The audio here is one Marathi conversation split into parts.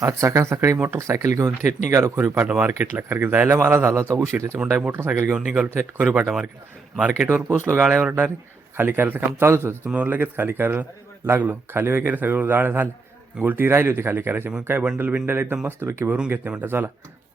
आज सकाळ सकाळी मोटरसायकल घेऊन थेट निघालो खोरीपाटा मार्केटला. कारण की जायला मला झाला होता उशीर. त्याच्यामुळे मोटरसायकल घेऊन निघालो थेट खोरीपाटा मार्केट. मार्केटवर पोचलो गाड्यावर डायरेक्ट खाली करायचं काम चालूच होतं. तुम्हाला लगेच खाली करायला लागलो. खाली वगैरे सगळं जाळ्या झाले. गोलटी राहिली होती खाली करायची मग काय बंडल बिंडल एकदम मस्तपैकी भरून घेतले. म्हणतात चला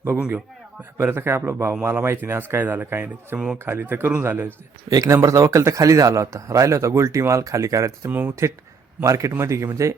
बघून घेऊ. परत काय आपलं भाव? मला माहिती नाही. आज काय झालं काय नाही. त्याच्यामुळे मग खाली तर करून झाले होते. एक नंबरचा वकल तर खाली झाला होता. राहिला होता गोलटी माल खाली करायचा त्याच्यामुळे मग थेट मार्केटमध्ये की म्हणजे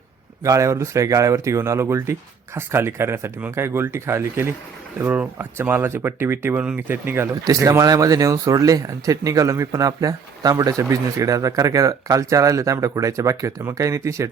गाळ्यावर दुसऱ्या गाळ्यावरती घेऊन आलो गोलटी. खास खाली करण्यासाठी. मग काय गोलटी खाली केली. त्याबरोबर आजच्या मालाची पट्टी बिट्टी बनवून थेट निघालो. तिसऱ्या माळ्यामध्ये नेऊन सोडले आणि थेट निघालो मी पण आपल्या तांबड्याच्या बिझनेसकडे आता कर कालच्या राहिले तांबड्या खुडायचे बाकी होते मग काही नितीन शेट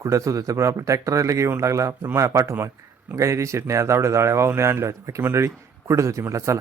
खुडत होतं. त्यामुळे आपलं ट्रॅक्टरला येऊन लागला आपल्या माया पाठोमाग. मग काही नितीन शेटने आज आवड्या जाळ्या वाहून आणल्या होत्या. बाकी मंडळी खुडत होती. म्हटलं चला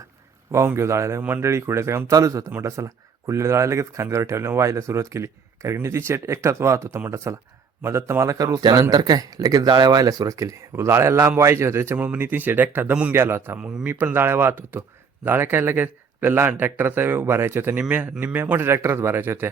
वाहून घेऊ जाळ्याला मंडळी खुडायचं काम चालूच होतं. म्हटलं चला. खुडलेल्या जाळ्या लगेच खांद्यावर ठेवलं व्हायला सुरुवात केली. कारण की नितीन शेट एकटाच वाहत होता. म्हटलं चला. मदत तर मला करू त्यानंतर काय? लगेच जाळ्या व्हायला सुरुवात केली. जाळ्या लांब व्हायच्या होत्या त्याच्यामुळे मी नितीन शेट एकटा दमून गेला होता. मग मी पण जाळ्या वाहत होतो. जाळ्या काय लगेच? आपल्या लहान ट्रॅक्टरचा भरायच्या होत्या निम्म्या निम्म्या मोठ्या ट्रॅक्टरच भरायच्या होत्या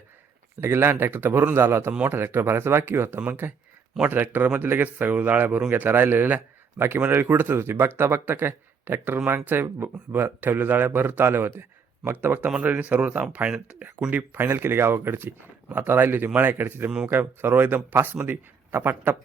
लगेच लहान ट्रॅक्टर तर भरून झाला होता मोठा ट्रॅक्टर भरायचा बाकी होता. मग काय? मोठ्या ट्रॅक्टरमध्ये लगेच सगळं जाळ्या भरून घेतल्या राहिलेल्या. बाकी मंडळी कुठंच होती. बघता बघता काय? ट्रॅक्टर मागचे ब- ठेवल्या जाळ्या भरत आल्या होत्या बघता बघता मंडळीने सर्व फायनल कुंडी फायनल केली गावाकडची. मग आता राहिली होती मळ्याकडची तर मग काय सर्व एकदम फास्टमध्ये टपाटप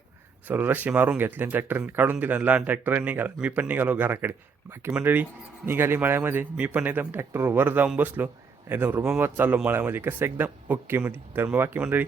सर्व रस्सी मारून घेतली आणि ट्रॅक्टरने काढून दिला आणि लहान ट्रॅक्टरने निघाला. मी पण निघालो घराकडे. बाकी मंडळी निघाली मळ्यामध्ये. मी पण एकदम ट्रॅक्टरवर वर जाऊन बसलो. एकदम रुबाबात चाललो मळ्यामध्ये. कसं एकदम ओकेमध्ये तर मग बाकी मंडळी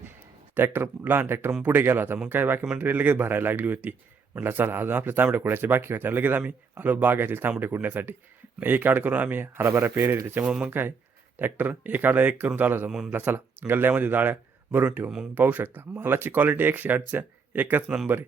ट्रॅक्टर लहान ट्रॅक्टर पुढे गेला होता. मग काय बाकी मंडळी लगेच भरायला लागली होती. म्हटलं चला अजून आपल्या तांबड्या कुडायचे बाकी होत्या लगेच आम्ही आलो बागायतील तांबडे कुडण्यासाठी. मग एक आड करून आम्ही हराभरा पेरेल त्याच्यामुळे मग काय ट्रॅक्टर एक आड एक करून चालू होता मग म्हटलं चला गल्ल्यामध्ये जाळ्या भरून ठेवू मग पाहू शकता. मालाची क्वालिटी एकशे आठच्या एकच नंबर आहे.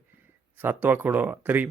सातवा खोडवा तरी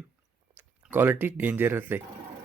क्वालिटी डेंजरच आहे.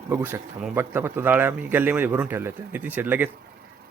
बघू शकता. मग बघता बघता जाळ्या आम्ही गल्लीमध्ये भरून ठेवल्या होत्या. नितीन शेट लगेच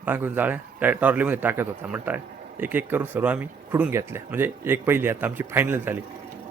मागून जाळ्या त्या टॉर्लीमध्ये टाकत होता. मग टा एक एक करून सर्व आम्ही खुडून घेतल्या. म्हणजे एक पहिली आता आमची फायनल झाली.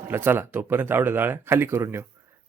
म्हटलं चला तोपर्यंत आवड्या जाळ्या खाली करून नेऊ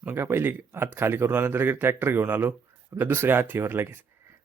मग काय पहिली आत खाली करून आल्यानंतर लगेच ट्रॅक्टर घेऊन आलो. आपल्या दुसऱ्या हातीवर लगेच.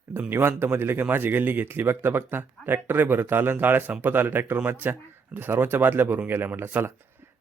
एकदम निवांतमध्ये लगेच माझी गल्ली घेतली. बघता बघता ट्रॅक्टरही भरत आलं आणि जाळ्या संपत आल्या ट्रॅक्टर मागच्या आणि सर्वांच्या बादल्या भरून गेल्या. म्हटलं चला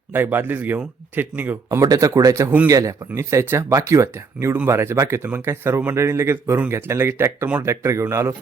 डायरेक्ट बादलीच घेऊन थेट निघू आंबट्याच्या कुड्याच्या होऊन गेल्या पण निसायच्या बाकी होत्या. निवडून भरायच्या बाकी होत्या. मग काय सर्व मंडळी लगेच भरून घेतल्या आणि लगेच ट्रॅक्टर मोठं ट्रॅक्टर घेऊन आलो.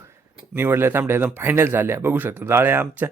निवडल्या तांबड्या एकदम फायनल झाल्या. बघू शकतो जाळ्या आमच्या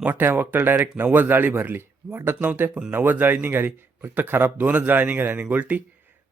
मोठ्या वक्त डायरेक्ट नव्वद जाळी भरली. वाटत नव्हते पण नव्वद जाळी निघाली. फक्त खराब दोनच जाळी निघाली आणि गोलटी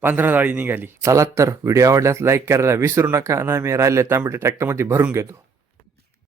पंधरा जाळी निघाली. चला तर व्हिडिओ आवडल्यास लाईक करायला विसरू नका. आणि आम्ही राहिले तांबडे ट्रॅक्टरमध्ये भरून घेतो.